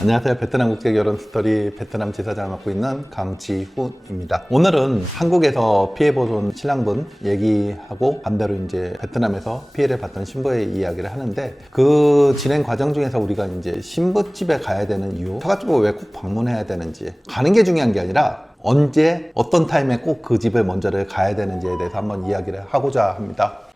안녕하세요. 베트남 국제 결혼 스토리 베트남 지사장을 맡고 있는 강지훈입니다. 오늘은 한국에서 피해 보던 신랑분 얘기하고 반대로 이제 베트남에서 피해를 봤던 신부의 이야기를 하는데 그 진행 과정 중에서 우리가 이제 신부집에 가야 되는 이유, 처갓집을 왜 꼭 방문해야 되는지 가는 게 중요한 게 아니라 언제 어떤 타임에 꼭 그 집을 먼저를 가야 되는지에 대해서 한번 이야기를 하고자 합니다.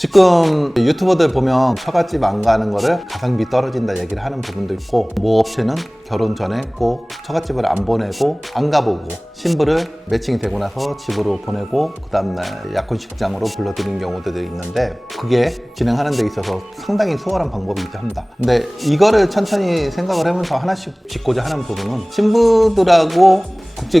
지금 유튜버들 보면 처갓집 안 가는 거를 가성비 떨어진다 얘기를 하는 부분도 있고 모 업체는 결혼 전에 꼭 처갓집을 안 보내고 안 가보고 신부를 매칭이 되고 나서 집으로 보내고 그 다음날 약혼식장으로 불러드리는 경우들이 있는데 그게 진행하는 데 있어서 상당히 수월한 방법이기도 합니다. 근데 이거를 천천히 생각을 하면서 하나씩 짚고자 하는 부분은 신부들하고 국제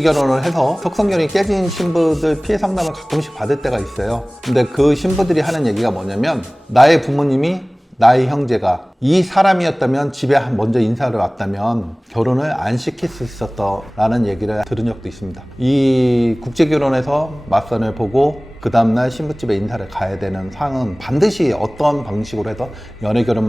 결혼을 해서 석성결이 깨진 신부들 피해 상담을 가끔씩 받을 때가 있어요. 근데 그 신부들이 하는 얘기가 뭐냐면 나의 부모님이 나의 형제가 이 사람이었다면 집에 먼저 인사를 왔다면 결혼을 안 시킬 수 있었다라는 얘기를 들은 적도 있습니다. 이 국제 결혼에서 맞선을 보고 그 다음날 신부집에 인사를 가야 되는 상은 반드시 어떤 방식으로 해서 연애 결혼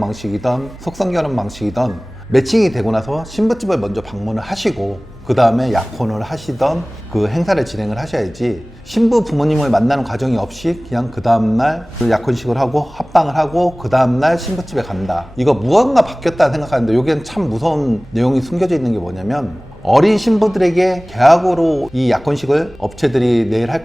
방식이든 속성 결혼 방식이든 매칭이 되고 나서 신부집을 먼저 방문을 하시고 그 다음에 약혼을 하시던 그 행사를 진행을 하셔야지 신부 부모님을 만나는 과정이 없이 그냥 그 다음날 그 약혼식을 하고 합방을 하고 그 다음날 신부집에 간다. 이거 무언가 바뀌었다 생각하는데 여기엔 참 무서운 내용이 숨겨져 있는 게 뭐냐면 어린 신부들에게 계약으로 이 약혼식을 업체들이 내일 할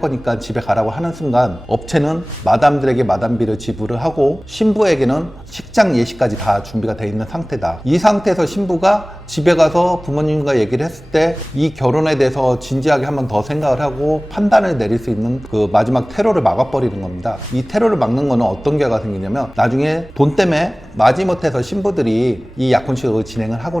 거니까 집에 가라고 하는 순간 업체는 마담들에게 마담비를 지불을 하고 신부에게는 식장 예식까지 다 준비가 돼 있는 상태다. 이 상태에서 신부가 집에 가서 부모님과 얘기를 했을 때 이 결혼에 대해서 진지하게 한번 더 생각을 하고 판단을 내릴 수 있는 그 마지막 테러를 막아버리는 겁니다. 이 테러를 막는 거는 어떤 결과가 생기냐면 나중에 돈 때문에 마지못해서 신부들이 이 약혼식을 진행을 하고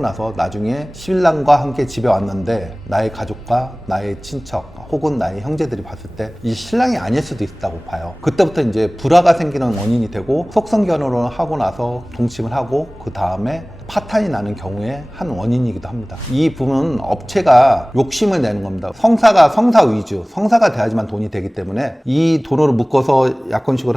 나서 나중에 신랑과 함께 집에 왔는데 나의 가족과 나의 친척 혹은 나의 형제들이 봤을 때 이 신랑이 아닐 수도 있다고 봐요. 그때부터 이제 불화가 생기는 원인이 되고 속성 결혼을 하고 나서 동침을 하고 그 다음에 파탄이 나는 경우에 한 원인이기도 합니다. 이 부분은 업체가 욕심을 내는 겁니다. 성사가 성사 위주, 성사가 돼야지만 돈이 되기 때문에 이 돈으로 묶어서 약혼식을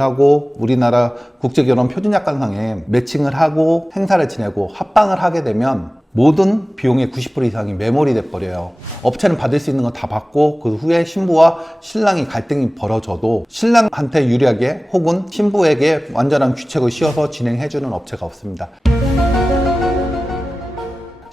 하고 우리나라 국제결혼 표준약관상에 매칭을 하고 행사를 지내고 합방을 하게 되면 모든 비용의 90% 이상이 메모리 돼 버려요. 업체는 받을 수 있는 거다 받고 그 후에 신부와 신랑이 갈등이 벌어져도 신랑한테 유리하게 혹은 신부에게 완전한 규칙을 씌워서 진행해 주는 업체가 없습니다.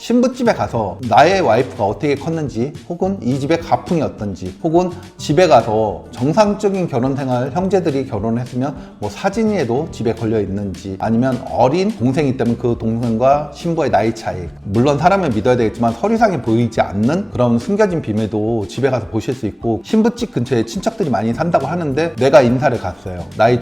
신부집에 가서 나의 와이프가 어떻게 컸는지 혹은 이 집의 가풍이 어떤지 혹은 집에 가서 정상적인 결혼 생활 형제들이 결혼했으면 뭐 사진에도 집에 걸려 있는지 아니면 어린 동생이 있다면 그 동생과 신부의 나이 차이. 물론 사람을 믿어야 되겠지만 서류상에 보이지 않는 그런 숨겨진 비밀도 집에 가서 보실 수 있고 신부집 근처에 친척들이 많이 산다고 하는데 내가 인사를 갔어요. 나의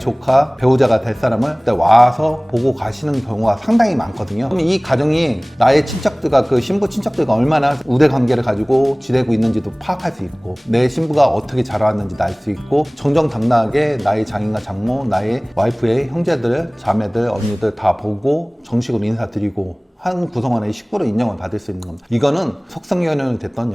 조카 배우자가 될 사람을 그때 와서 보고 가시는 경우가 상당히 많거든요. 그럼 이 가정이 나의 친척들 친척들과 그 신부 친척들과 얼마나 우대 관계를 가지고 지내고 있는지도 파악할 수 있고 내 신부가 어떻게 자라왔는지 알수 있고 정정당당하게 나의 장인과 장모, 나의 와이프의 형제들, 자매들, 언니들 다 보고 정식으로 인사드리고 한 구성원의 식구로 인정을 받을 수 있는 겁니다. 이거는 속성결혼이 됐던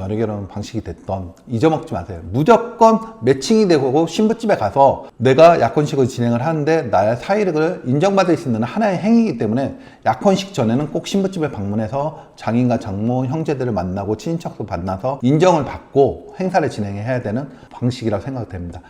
연애결혼 방식이 됐던 잊어먹지 마세요. 무조건 매칭이 되고 신부집에 가서 내가 약혼식을 진행을 하는데 나의 사이를 인정받을 수 있는 하나의 행위이기 때문에 약혼식 전에는 꼭 신부집에 방문해서 장인과 장모, 형제들을 만나고 친인척도 만나서 인정을 받고 행사를 진행해야 되는 방식이라고 생각됩니다.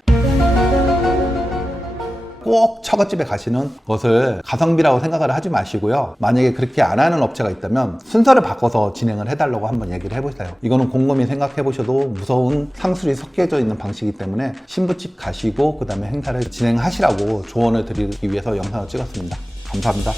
꼭 처갓집에 가시는 것을 가성비라고 생각을 하지 마시고요. 만약에 그렇게 안 하는 업체가 있다면 순서를 바꿔서 진행을 해달라고 한번 얘기를 해보세요. 이거는 곰곰이 생각해 보셔도 무서운 상술이 섞여져 있는 방식이기 때문에 신부집 가시고 그 다음에 행사를 진행하시라고 조언을 드리기 위해서 영상을 찍었습니다. 감사합니다.